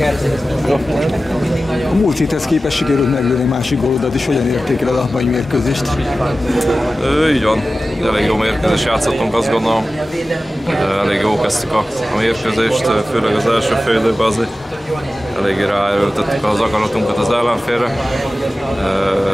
explicar. A múlt héthez képest sikerült meglőni másik gólodat is, hogyan értékeled a mai mérkőzést? Ö, így van, elég jó mérkőzés játszottunk, azt gondolom. Elég jó kezdtük a, a mérkőzést, főleg az első fél időben azért eléggé ráerőltettük az akaratunkat az ellenfélre.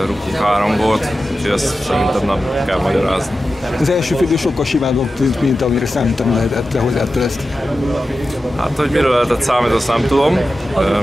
Rúgtunk három gólt, úgyhogy ezt szerintem nem kell magyarázni. Az első fél sokkal simábbak tűnt, mint amire számítani lehetett, te hozzától ezt. Hát, hogy mire lehetett számítani, azt nem tudom,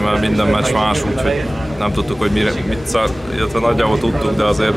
mert minden meccs más, úgyhogy nem tudtuk, hogy mire, mit szá, illetve nagyjából tudtuk, de azért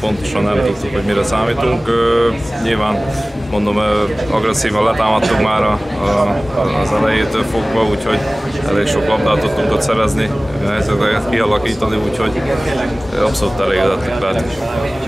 pontosan nem tudtuk, hogy mire számítunk. Nyilván mondom, agresszívan letámadtunk már a, a, az elejétől fogva, úgyhogy elég sok labdát tudtunk ott szerezni, helyzeteket kialakítani, úgyhogy abszolút elégedettek lehet.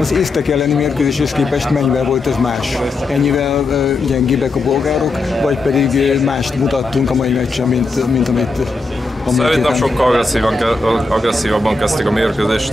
Az észtek elleni mérkőzéshez képest mennyivel volt ez más? Ennyivel gyengébbek a bolgárok, vagy pedig mást mutattunk a mai meccsen, mint, mint amit Szerintem sokkal agresszívan, agresszívabban kezdték a mérkőzést,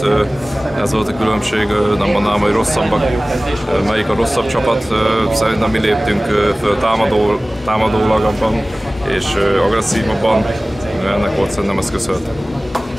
ez volt a különbség, nem mondanám, hogy rosszabbak, melyik a rosszabb csapat. Szerintem mi léptünk föl támadó, támadólagabban és agresszívabban, ennek volt szerintem ez köszönhető.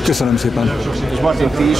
Köszönöm szépen. És Martin, ti is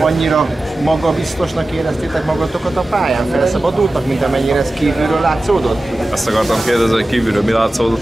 annyira magabiztosnak éreztétek magatokat a pályán? Felszabadultak, mint amennyire ez kívülről látszódott? Ezt akartam kérdezni, hogy kívülről mi látszódott.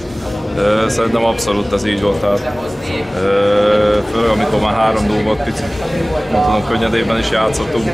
Szerintem abszolút ez így volt, tehát főleg amikor már három dúl volt picit, mondhatom könnyedében is játszottunk,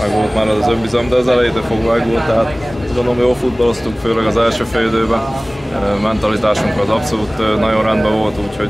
meg volt már az önbizalom, de az elejétől fogva meg volt, tehát gondolom jó futballoztunk, főleg az első fél időben, mentalitásunk az abszolút nagyon rendben volt, úgyhogy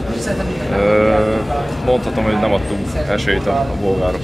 mondhatom, hogy nem adtunk esélyt a, bolgárok.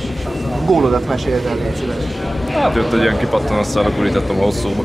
Gólodat meséld el. Hát jött egy ilyen akkor ítettem a hosszúba.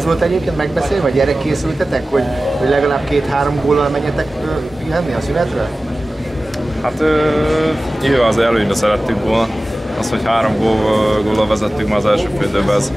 Ez volt egyébként megbeszélve, vagy gyerek készültetek, hogy, hogy legalább két-három góllal menjetek pihenni a szünetről? Hát nyilván az előnybe szerettük volna. Az, hogy három gól, góllal vezettünk már az első félidőben, ez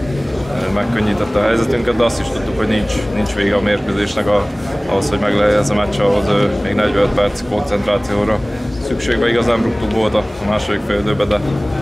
megkönnyítette a helyzetünket, de azt is tudtuk, hogy nincs, nincs vége a mérkőzésnek a, ahhoz, hogy meg legyen ez a meccs, ahhoz még 45 perc koncentrációra szükség van. Igazán rúgtuk volt a második fél de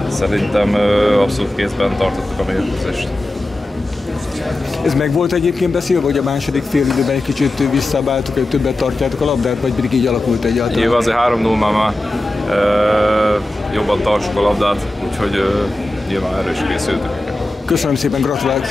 szerintem abszolút kézben tartottuk a mérkőzést. Ez meg volt egyébként beszélve, hogy a második fél időben egy kicsit visszabáltuk, hogy többet tartjátok a labdát, vagy pedig így alakult egyáltalán? Nyilván azért 3 0 már, már e, jobban tartsuk a labdát, úgyhogy e, nyilván erős készültünk. Köszönöm szépen, gratulálok!